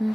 Well,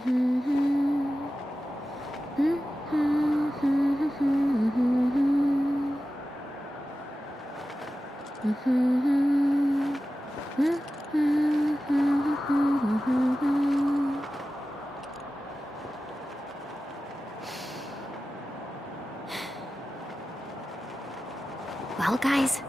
guys,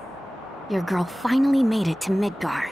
your girl finally made it to Midgar.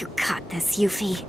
You got this, Yuffie.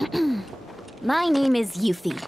My name is Yuffie,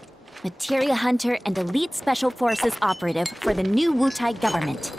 Materia Hunter and Elite Special Forces operative for the new Wutai government.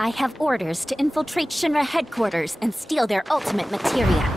I have orders to infiltrate Shinra headquarters and steal their ultimate materia.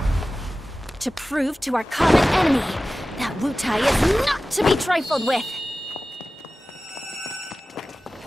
To prove to our common enemy that Wutai is not to be trifled with.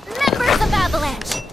Members of Avalanche!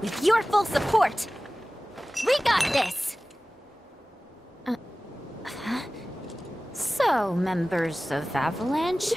With your full support, we got this! So, members of Avalanche?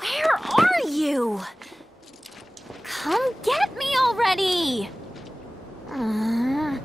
Where are you? Come get me already! Uh...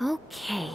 Okay,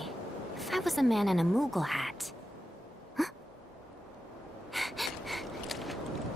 if I was a man in a Moogle hat... Huh?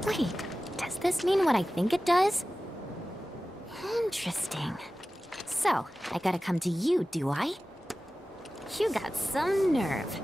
Wait, does this mean what I think it does? Interesting. So, I gotta come to you, do I? You got some nerve.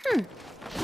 Hmm.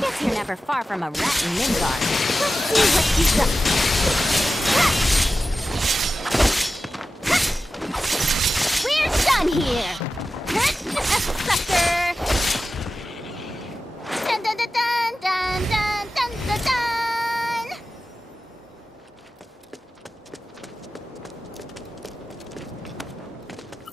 Guess you're never far from a rat in Midgar. Let's see what you got. We're done here! Sucker! Dun dun dun dun dun dun dun dun dun!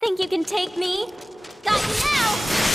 Think you can take me? Got you now!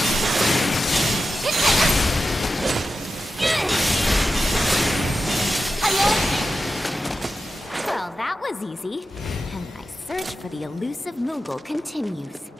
Was easy. And my search for the elusive Moogle continues.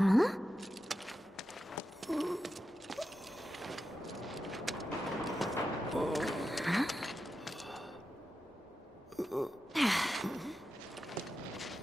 Huh?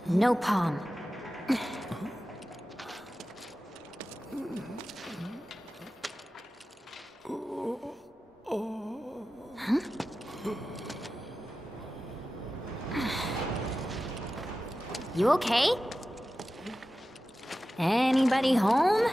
No palm. You okay? Anybody home?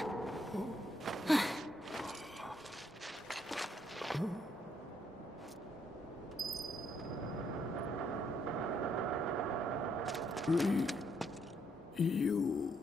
You.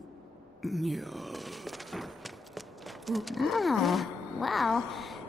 Yeah. Oh, well,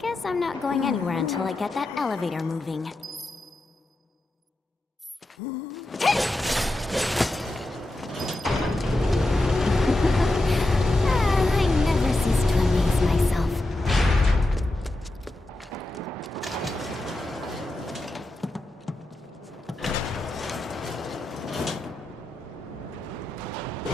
guess I'm not going anywhere until I get that elevator moving.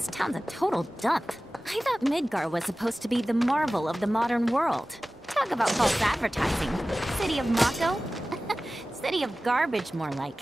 This town's a total dump. I thought Midgar was supposed to be the marvel of the modern world. Talk about false advertising. City of Mako? City of garbage, more like.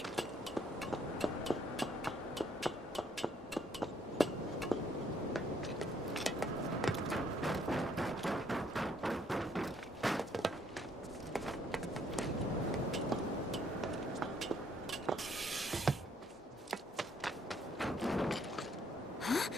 Huh?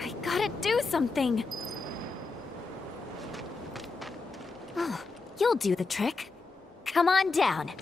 I gotta do something! Oh, you'll do the trick. Come on down.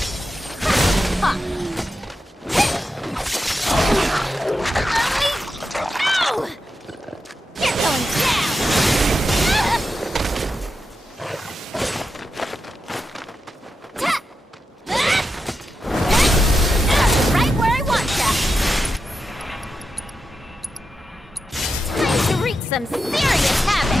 Some serious havoc!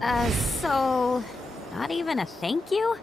Uh, so... Not even a thank you?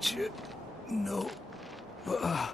J- no. Uh,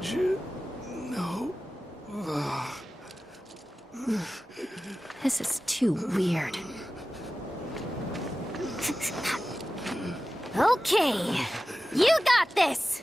J- no. This is too weird. okay, you got this!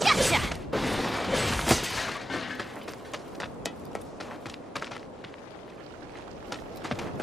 Gotcha!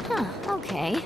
Huh, okay.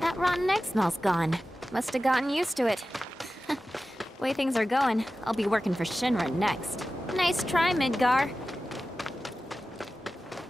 That rotten egg smell's gone. Must have gotten used to it. Way things are going, I'll be working for Shinra next. Nice try, Midgar.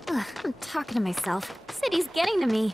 Ugh, I'm talking to myself. City's getting to me.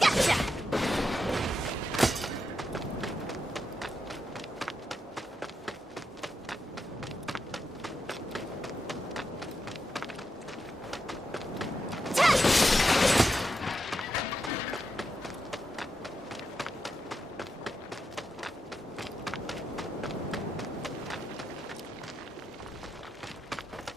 Gotcha!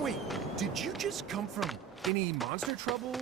Wait, did you just come from Any monster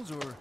troubles or?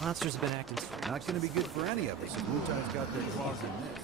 Monsters have been acting strange. Not gonna be good for any of us if Wutai's got their claws in this.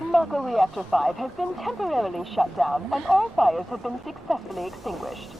Mako Reactor 5 has been temporarily shut down and all fires have been successfully extinguished.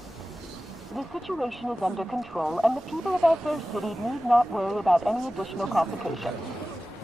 The situation is under control and the people of our fair city need not worry about any additional complications.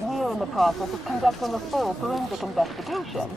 We are in the process of conducting a full forensic investigation,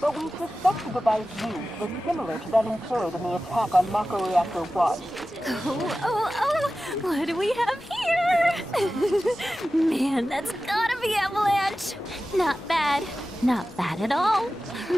but we suspect the device used was similar to that employed in the attack on Mako Reactor 1. Oh, oh, oh! What do we have here? Man, that's gotta be Avalanche! Not bad. Not bad at all.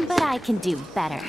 But I can do better.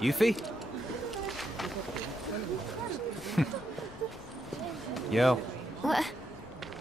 Yuffie? Yo, Wha-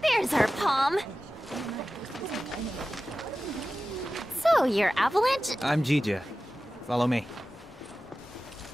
There's our palm. So, you're Avalanche? I'm Zhijie. Follow me.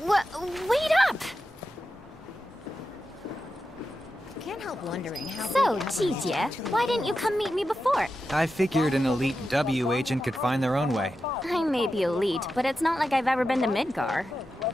Wha- wait up! Can't help wondering how. So, big Avalanche Zhijie, actually why didn't you come meet me before? I figured an elite W agent could find their own way. I may be elite, but it's not like I've ever been to Midgar.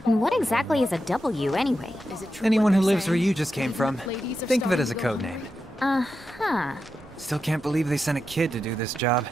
And what exactly is a W anyway? Is it true Anyone who they're lives where you just came from, think of it as a to code name. Uh huh. Still can't believe they sent a kid to do this job.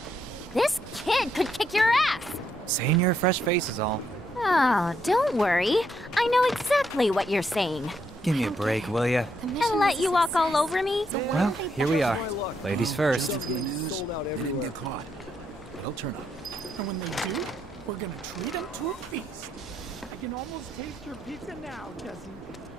This kid could kick your ass! Saying you're a fresh face is all. Oh, don't worry. I know exactly what you're saying. Give me a break, will ya? And let you walk all over me? Well, here we are. Ladies first. News, they didn't get caught. But I'll turn up. And when they do, we're gonna treat them to a feast. I can almost taste your pizza now, Jessie.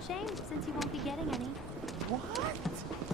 Shame, since you won't be getting any. What?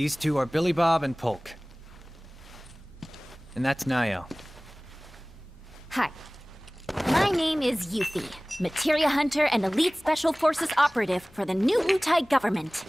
These two are Billy Bob and Polk. And that's Nio. Hi. My name is Yuffie, Materia Hunter and Elite Special Forces operative for the new Wutai government.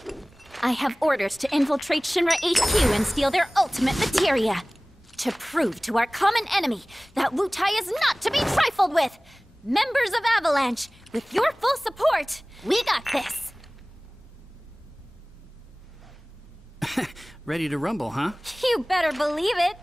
I have orders to infiltrate Shinra HQ and steal their ultimate materia. To prove to our common enemy that Wutai is not to be trifled with. Members of Avalanche, with your full support, we got this. Ready to rumble, huh? You better believe it.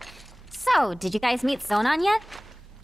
So, did you guys meet Sonon yet?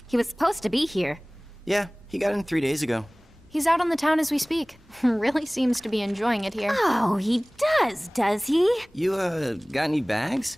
He was supposed to be here. Yeah, he got in three days ago. He's out on the town as we speak. really seems to be enjoying it here. Oh, he does, does he? You, uh, got any bags?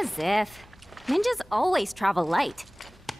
As if. Ninjas always travel light.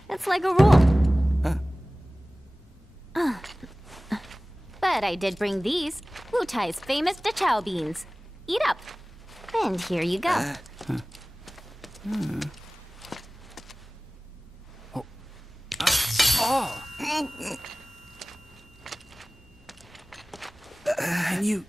It's like a rule. Huh. Uh. But I did bring these. Wutai's famous Dachao beans. Eat up. And here you go. Oh! Can you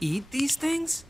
eat these things?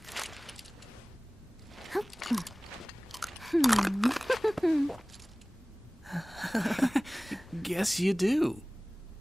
Guess you do.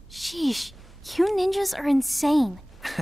Sheesh, you ninjas are insane.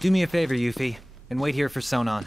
Do me a favor, Yuffie, and wait here for Sonon.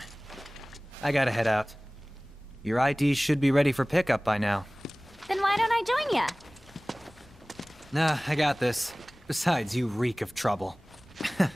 I gotta head out. Your ID should be ready for pickup by now. Then why don't I join ya? Nah, I got this. Besides, you reek of trouble.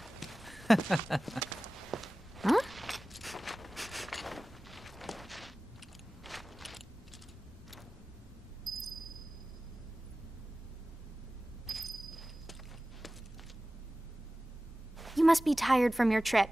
You must be tired from your trip.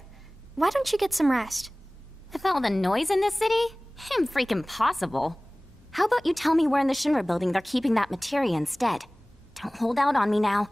Why don't you get some rest? With all the noise in this city? Him freaking possible. How about you tell me where in the Shinra building they're keeping that materia instead? Don't hold out on me now.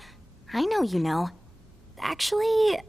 I know you know. Actually,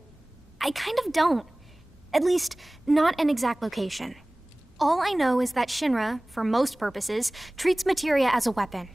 I kind of don't. At least, not an exact location. All I know is that Shinra, for most purposes, treats materia as a weapon.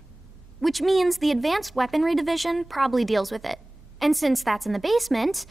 Which means the Advanced Weaponry Division probably deals with it. And since that's in the basement,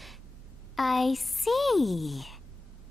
I see.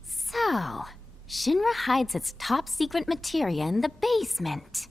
So, Shinra hides its top secret materia in the basement.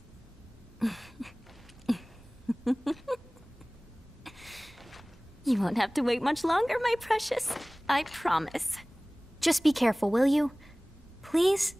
you won't have to wait much longer, my precious. I promise. just be careful, will you? Please?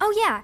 Oh, yeah.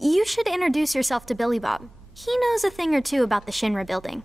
You should introduce yourself to Billy Bob. He knows a thing or two about the Shinra building.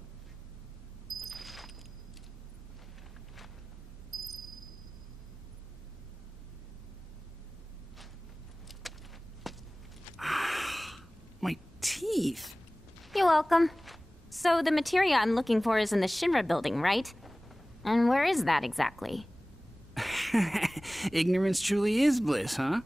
Teeth. You're welcome. So the materia I'm looking for is in the Shinra building, right? And where is that exactly? Ignorance truly is bliss, huh?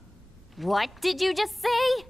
What did you just say?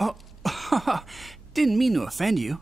Oh, didn't mean to offend you.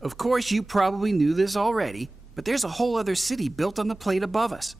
Of course, you probably knew this already, but there's a whole other city built on the plate above us.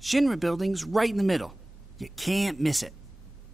Shinra Building's right in the middle. You can't miss it.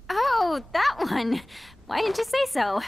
Oh, that one. Why didn't you say so?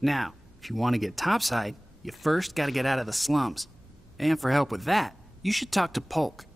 Now, if you want to get topside, you first gotta get out of the slums. And for help with that, you should talk to Polk.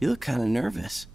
You look kind of nervous.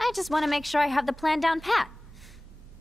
I just want to make sure I have the plan down pat.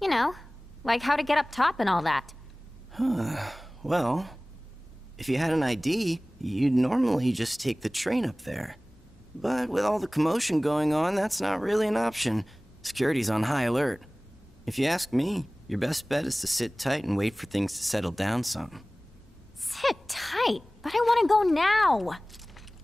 You know, like how to get up top and all that. Huh. Well, if you had an ID, you'd normally just take the train up there. But with all the commotion going on, that's not really an option. Security's on high alert. If you ask me, your best bet is to sit tight and wait for things to settle down some. Sit tight, but I want to go now.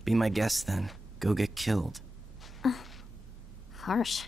Be my guest then. Go get killed. Harsh.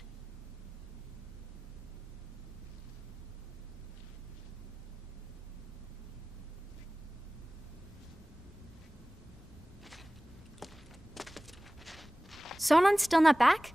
Sonon's still not back?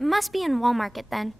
Must be in Wall Market then.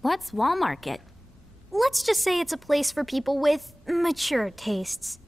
What's Wall Market? Let's just say it's a place for people with mature tastes.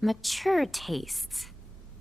Mature tastes.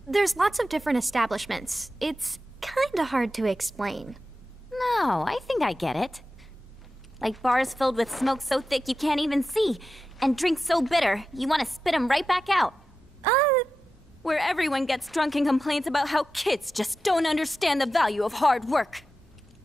There's lots of different establishments. It's kinda hard to explain. No, I think I get it. Like bars filled with smoke so thick you can't even see, and drinks so bitter you want to spit 'em right back out. Uh, Where everyone gets drunk and complains about how kids just don't understand the value of hard work.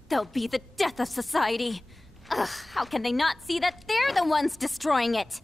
They'll be the death of society. Ugh, how can they not see that they're the ones destroying it?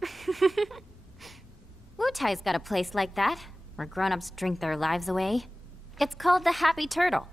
Wutai's got a place like that, where grown-ups drink their lives away. It's called the Happy Turtle.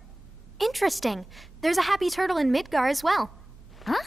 interesting. There's a happy turtle in Midgar as well. Huh?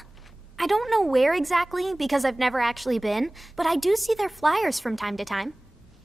I don't know where exactly because I've never actually been, but I do see their flyers from time to time.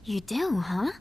You do, huh?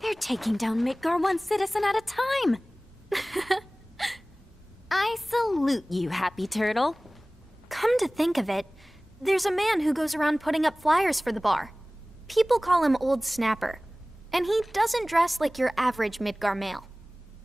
They're taking down Midgar one citizen at a time. I salute you, Happy Turtle. Come to think of it, there's a man who goes around putting up flyers for the bar. People call him Old Snapper, and he doesn't dress like your average Midgar male.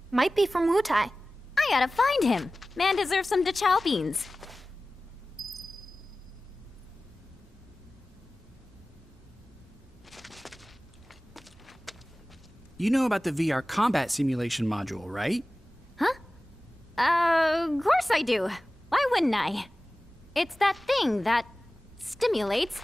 Might be from Wutai. I gotta find him. Man deserves some Dachao beans. You know about the VR combat simulation module, right? Huh? Uh, of course I do. Why wouldn't I? It's that thing that stimulates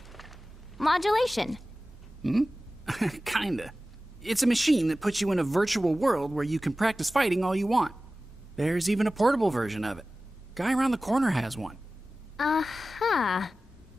modulation. Hmm? Kinda. It's a machine that puts you in a virtual world where you can practice fighting all you want. There's even a portable version of it. Guy around the corner has one. Uh huh.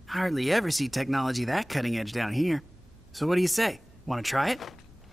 Hardly ever see technology that cutting edge down here. So what do you say? Want to try it?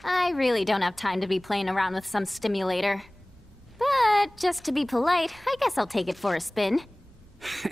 I really don't have time to be playing around with some stimulator. But just to be polite, I guess I'll take it for a spin.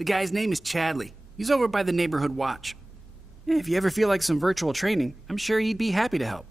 The guy's name is Chadley. He's over by the neighborhood watch. If you ever feel like some virtual training, I'm sure he'd be happy to help.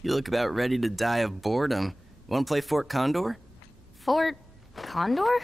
You look about ready to die of boredom. Want to play Fort Condor? Fort Condor?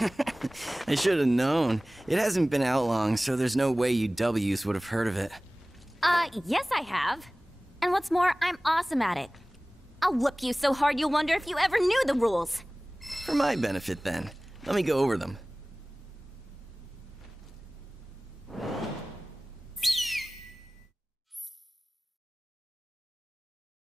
I should have known. It hasn't been out long, so there's no way you W's would have heard of it. Uh, yes, I have. And what's more, I'm awesome at it. I'll whoop you so hard you'll wonder if you ever knew the rules. For my benefit, then. Let me go over them.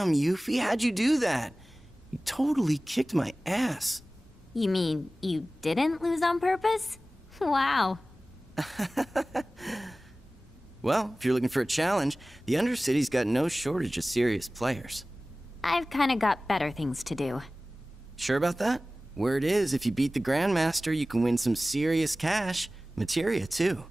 Damn, Yuffie, how'd you do that? You totally kicked my ass. You mean you didn't lose on purpose? Wow. Well, if you're looking for a challenge, the Undercity's got no shortage of serious players. I've kinda got better things to do. Sure about that? Word is, if you beat the Grandmaster, you can win some serious cash. Materia, too.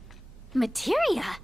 Materia?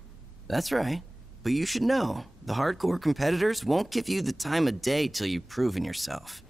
That's right. But you should know, the hardcore competitors won't give you the time of day till you've proven yourself.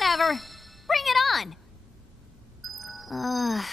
Whatever. Bring it on! Ugh.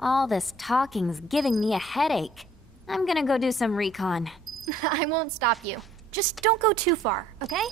All this talking's giving me a headache. I'm gonna go do some recon. I won't stop you. Just don't go too far, okay?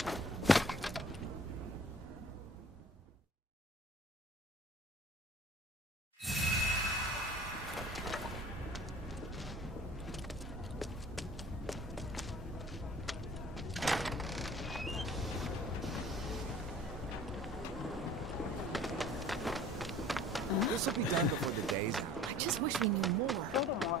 This will be done before the day's out. I just wish we knew more. Furthermore,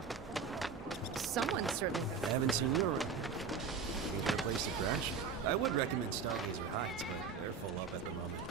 Someone certainly. I haven't seen you around. Need a place to crash? I would recommend Stargazer Heights, but they're full up at the moment.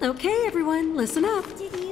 Okay, everyone, listen up.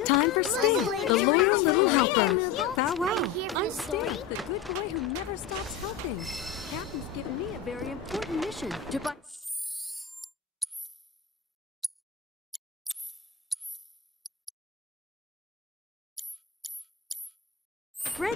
Time for Sting, the loyal little helper. Bow wow. I'm Sting, the good boy who never stops helping. Captain's given me a very important mission to buy.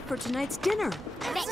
Bread for tonight's dinner.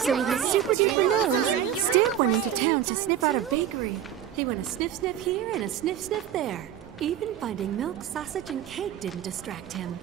So with his super duper nose, Stamp went into town to sniff out a bakery. He went a sniff sniff here and a sniff sniff there. Even finding milk, sausage, and cake didn't distract him.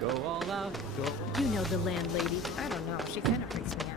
Go all out, go. You know the landlady. I don't know. She kind of freaks me out.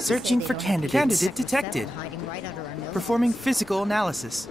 Searching for candidates. Candidate detected. Hiding right under our noses. Performing physical analysis.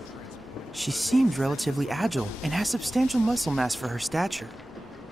She seems relatively agile and has substantial muscle mass for her stature.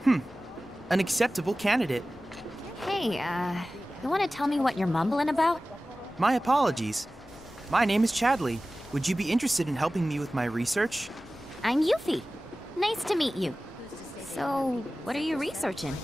Hmm. An acceptable candidate. Hey, uh, you wanna tell me what you're mumbling about? My apologies. My name is Chadley. Would you be interested in helping me with my research? I'm Yuffie. Nice to meet you. So, what are you researching?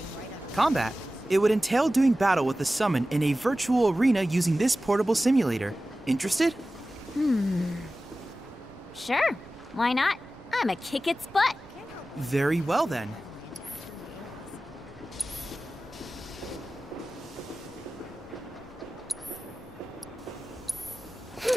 Combat. It would entail doing battle with a summon in a virtual arena using this portable simulator. Interested? Hmm. Sure, why not? I'm a kick its butt. Very well then. Now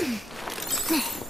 you're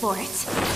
for it.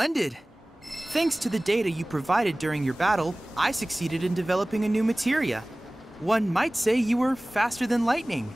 Splendid! Thanks to the data you provided during your battle, I succeeded in developing a new materia. One might say you were faster than lightning.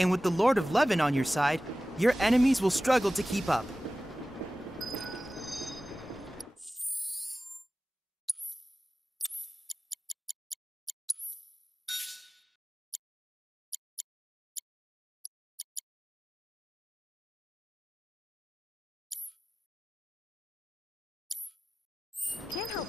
And with the Lord of Levin on your side, your enemies will struggle to keep up.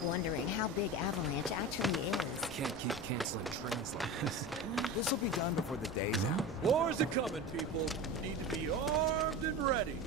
Wondering how big Avalanche actually is. Can't keep canceling trains like this. This'll be done before the day's out. Wars are coming, people. Need to be armed and ready.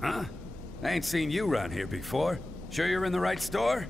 Huh? I ain't seen you around here before. Sure you're in the right store?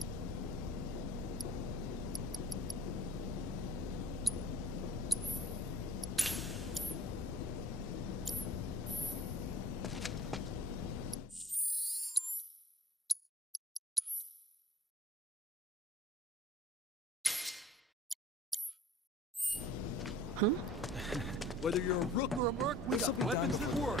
Whether you're a rook or a merc, we got weapons that work.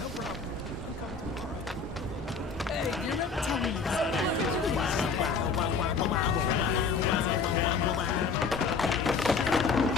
No problem. Hey, you're never telling me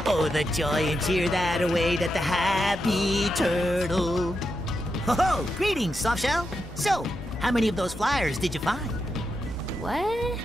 Oh, the joy and cheer that await at the Happy Turtle. Ho ho! Greetings, Softshell. So, how many of those flyers did you find? What?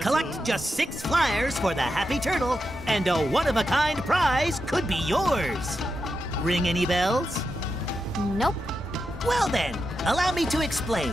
Collect just six flyers for the Happy Turtle, and a one of a kind prize could be yours. Ring any bells? Nope. Well then, allow me to explain.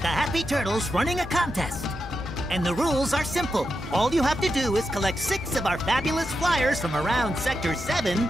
The Happy Turtle's running a contest. And the rules are simple. All you have to do is collect six of our fabulous flyers from around Sector 7,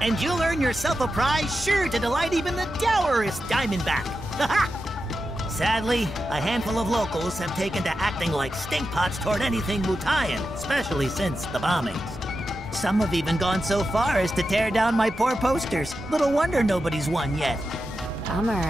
and you'll earn yourself a prize sure to delight even the dourest Diamondback. Sadly, a handful of locals have taken to acting like stinkpots toward anything Wutaian, especially since the bombings. Some have even gone so far as to tear down my poor posters. Little wonder nobody's won yet. Bummer.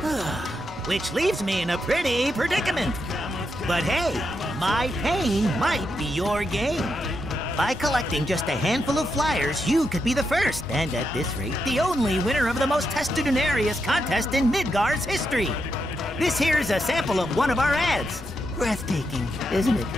Which leaves me in a pretty predicament. But hey, my pain might be your gain. By collecting just a handful of flyers, you could be the first, and at this rate, the only winner of the most testudinarious contest in Midgar's history. This here's a sample of one of our ads. Breathtaking, isn't it?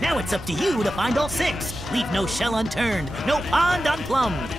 Now it's up to you to find all six. Leave no shell unturned, no pond unplumbed.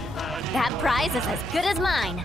That prize is as good as mine.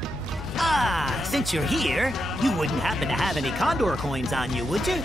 Ah, since you're here, you wouldn't happen to have any Condor coins on you, would you?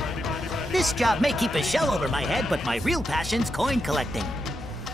This job may keep a shell over my head, but my real passion's coin collecting.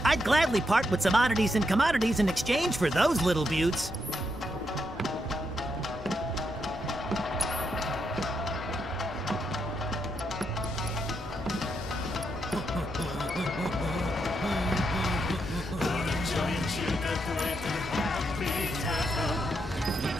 I'd gladly part with some oddities and commodities in exchange for those little buttes.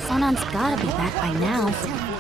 Sonon's gotta be back by now.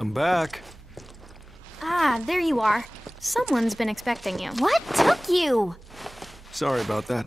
I'm back. Ah, there you are. Someone's been expecting you. What took you? Sorry about that.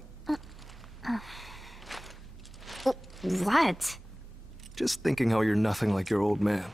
What? Just thinking how you're nothing like your old man.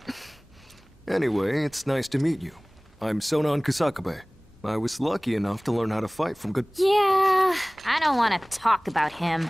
Anyway, it's nice to meet you. I'm Sonon Kusakabe. I was lucky enough to learn how to fight from good- Yeah, I don't want to talk about him.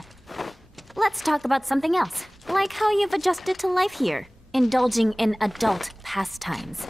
Let's talk about something else, like how you've adjusted to life here, indulging in adult pastimes.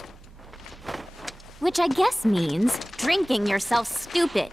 Which I guess means drinking yourself stupid.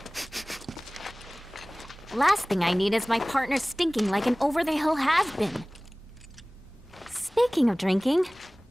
Last thing I need is my partner stinking like an over-the-hill has-been. Speaking of drinking,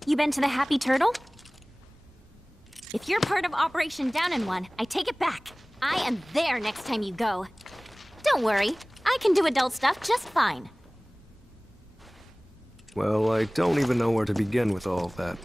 you been to the Happy Turtle? If you're part of Operation Down in One, I take it back. I am there next time you go. Don't worry, I can do adult stuff just fine. Well, I don't even know where to begin with all of that.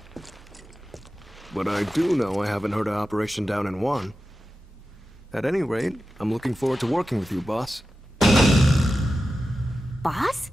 But I do know I haven't heard of Operation Down in One. At any rate, I'm looking forward to working with you, boss. Boss?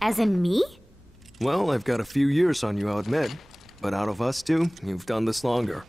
As in me? Well, I've got a few years on you, I'll admit. But out of us two, you've done this longer.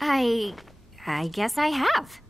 I... I guess I have.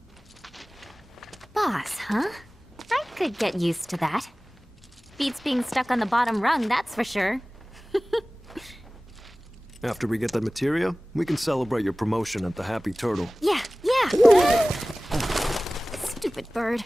Boss, huh? I could get used to that. Beats being stuck on the bottom rung, that's for sure. After we get that materia, we can celebrate your promotion at the Happy Turtle. Yeah, yeah! Stupid bird.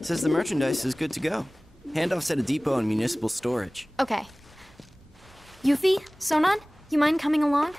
Says the merchandise is good to go. Handoffs at a depot and municipal storage. Okay. Yuffie, Sonon, you mind coming along?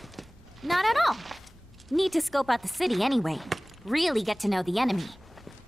Not at all. Need to scope out the city anyway. Really get to know the enemy.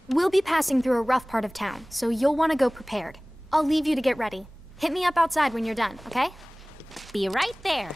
We'll be passing through a rough part of town, so you'll want to go prepared. I'll leave you to get ready. Hit me up outside when you're done, okay? Be right there.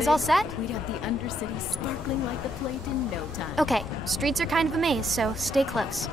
Guys all set? We'd have the Undercity sparkling like the plate in no time. Okay, streets are kind of a maze, so stay close.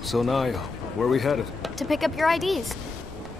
So, Naya, where are we headed? To pick up your IDs.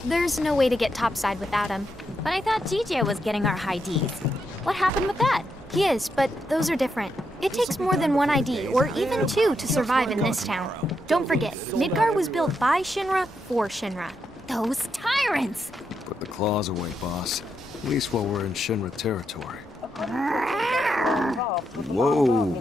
There's no way to get topside without him. But I thought DJ was getting our IDs. What happened with that? He is, but those are different. It takes more than one ID, or even two, to survive in this town. Don't forget, Midgar was built by Shinra for Shinra. Those tyrants! Put the claws away, boss. At least while we're in Shinra territory. Whoa.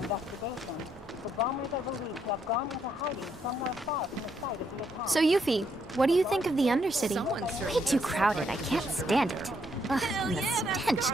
The bombers are believed to have gone into hiding somewhere far from the site of the attack. So, Yuffie, what do you think of the Undercity? Way too crowded. I can't stand it. Ugh, the stench.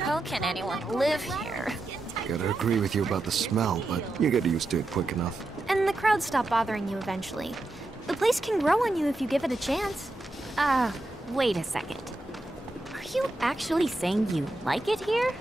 How can anyone live here? I Gotta agree with you about the smell, but you get used to it quick enough. And the crowds stop bothering you eventually. The place can grow on you if you give it a chance. Ah, uh, wait a second. Are you actually saying you like it here?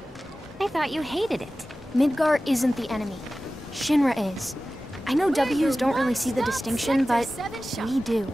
I thought you hated it. Midgar isn't the enemy. Shinra is. I know W's don't really see the distinction, but we do.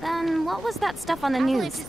Then what was that stuff on the news?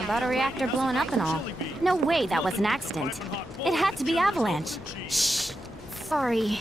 About a reactor blowing up and all. No way that was an accident. It had to be Avalanche. Shh. Sorry.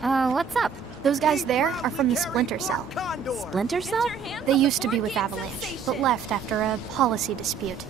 Uh, what's up? Those guys there are from the Splinter Cell. Splinter Cell? They used to be with Avalanche, but left after a policy dispute.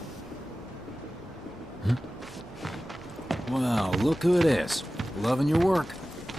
Well, look who it is. Loving your work.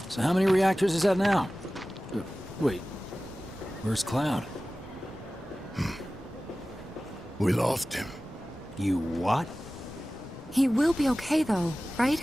So how many reactors is that now? Uh, wait, where's Cloud? We lost him. You what? He will be okay, though, right?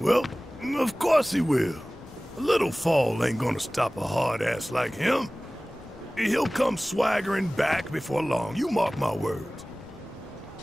Well, of course he will. A little fall ain't gonna stop a hard ass like him. He'll come swaggering back before long, you mark my words.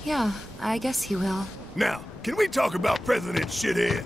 Yeah, I guess he will. Now, can we talk about President Shithead?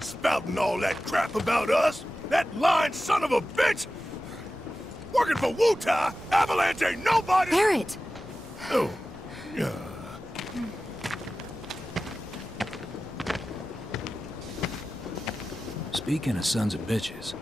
Spouting all that crap about us? That lying son of a bitch? Working for Wutai, Avalanche ain't nobody- Barret! Oh, yeah. Speaking of sons of bitches,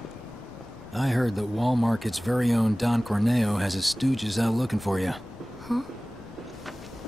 I heard that Wall Market's very own Don Corneo has his stooges out looking for you. Huh?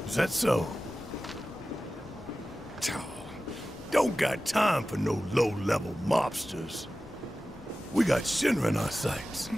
Is that so? Don't got time for no low-level mobsters. We got Shinra in our sights.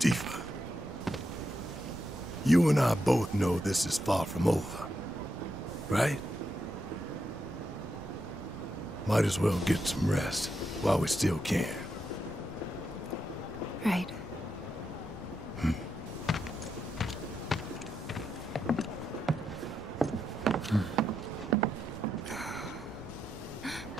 Tifa, you and I both know this is far from over, right? Might as well get some rest while we still can. Right.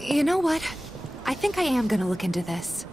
You know what? I think I am gonna look into this.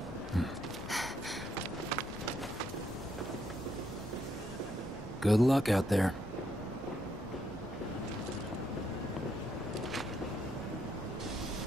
Good luck out there.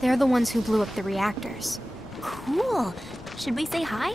They're the ones who blew up the reactors. Cool. Should we say hi?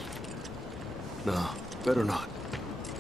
Nah, better not.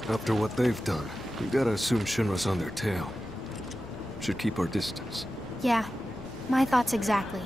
After what they've done, we gotta assume Shinra's on their tail. Should keep our distance. Yeah, my thoughts exactly.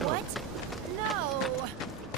What? No.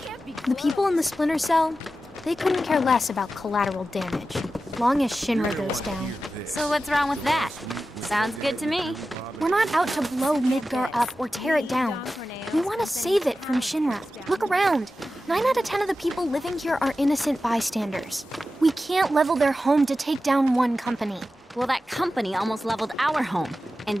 Can't be The people in the Splinter Cell, they couldn't care less about collateral damage, long as Shinra goes down. So what's wrong with that? Sounds good to me. We're not out to blow Midgar up or tear it down. We want to save it from Shinra. Look around. Nine out of ten of the people living here are innocent bystanders. We can't level their home to take down one company. Well, that company almost leveled our home, and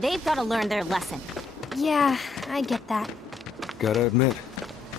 they've got to learn their lesson. Yeah, I get that. Gotta admit,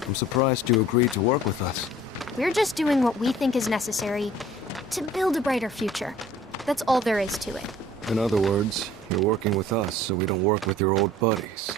I'm surprised you agreed to work with us. We're just doing what we think is necessary to build a brighter future. That's all there is to it. In other words, you're working with us so we don't work with your old buddies.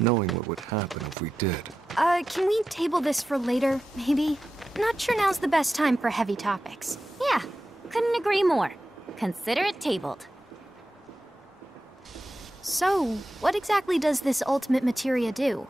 Knowing what would happen if we did. Uh, can we table this for later, maybe? Not sure now's the best time for heavy topics. Yeah, couldn't agree more. Consider it tabled. So, what exactly does this ultimate materia do?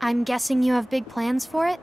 I'm guessing you have big plans for it?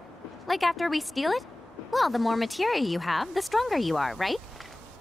Like after we steal it? Well, the more materia you have, the stronger you are, right?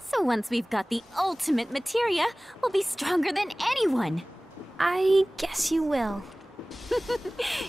So once we've got the ultimate materia, we'll be stronger than anyone. I guess you will.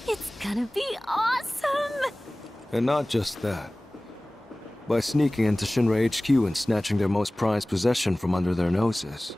it's gonna be awesome! And not just that. By sneaking into Shinra HQ and snatching their most prized possession from under their noses,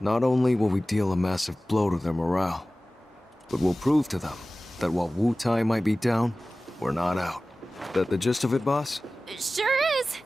not only will we deal a massive blow to their morale, but we'll prove to them that while Wutai might be down, we're not out. That the gist of it, boss? Sure is!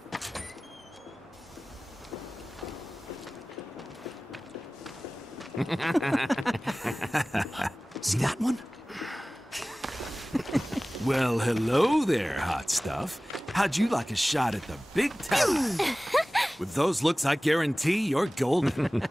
See that one? well, hello there, hot stuff. How'd you like a shot at the big time? With those looks, I guarantee you're golden.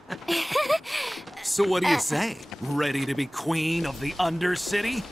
so what do you say? Ready to be queen of the Undercity?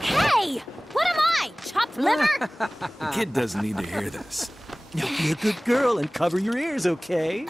Hey! What am I? Chopped liver? The kid doesn't need to hear this. Now be a good girl and cover your ears, okay?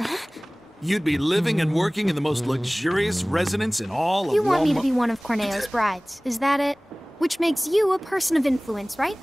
You'd be living and working in the most luxurious residence in all of You want me to be one of Corneo's brides, is that it? Which makes you a person of influence, right?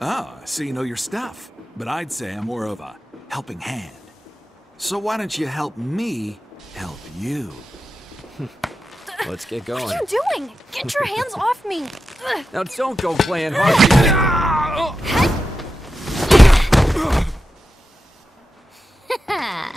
Ah, so you know your stuff. but I'd say I'm more of a helping hand. So why don't you help me help you? Let's get going. What are you doing? Get your hands off me! Now don't go playing hard.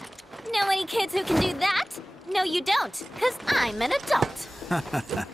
know any kids who can do that? No, you don't, because I'm an adult.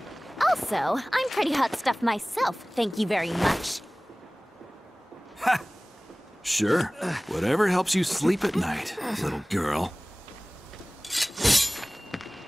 Also, I'm pretty hot stuff myself, thank you very much. Sure. Whatever helps you sleep at night, little girl.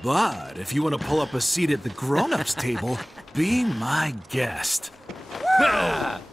But if you want to pull up a seat at the grown-ups table, be my guest.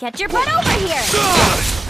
Get your butt over here! Oh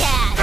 yeah!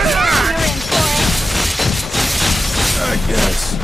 I guess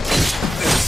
this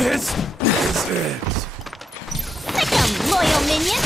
is this is loyal minion!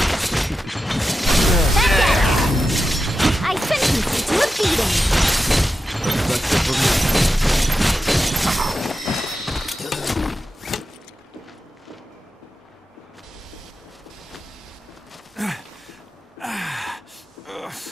I sentence you to a beating!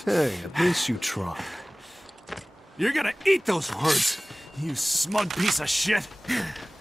Hey, at least you tried. You're gonna eat those words, you smug piece of shit.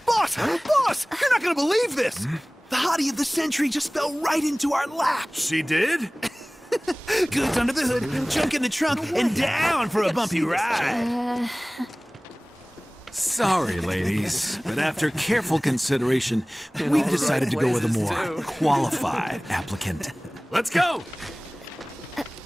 Boss! Boss! You're not gonna believe this! The hottie of the century just fell right into our lap! She did? Goods under the hood, junk in the trunk, and down for a bumpy ride! Uh, Sorry, ladies, but after careful consideration, we've decided to go with a more qualified applicant. Let's go!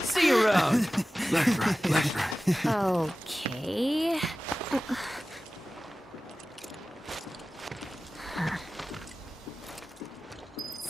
See you around! Left, right, left, right. Okay.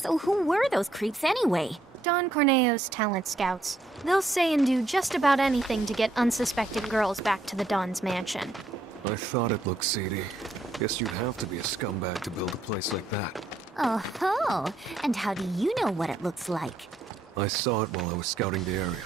So who were those creeps anyway? Don Corneo's talent scouts. They'll say and do just about anything to get unsuspecting girls back to the Don's mansion. I thought it looked seedy. Guess you'd have to be a scumbag to build a place like that. Oh ho! And how do you know what it looks like? I saw it while I was scouting the area.